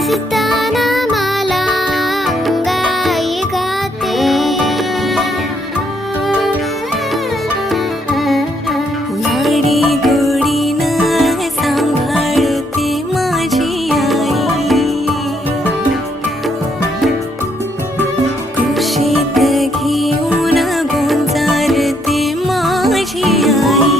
ரசித்தானா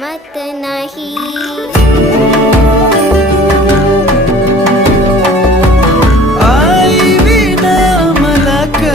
मत नाही.